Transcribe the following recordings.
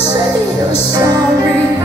say you're sorry,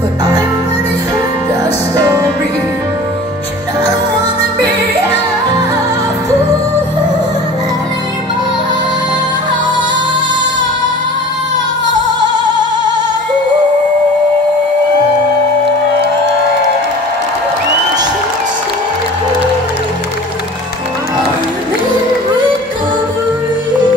but I already heard that story.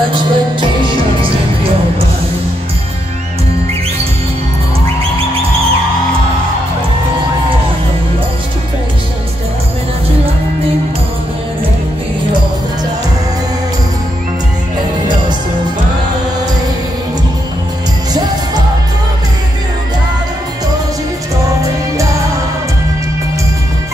touch but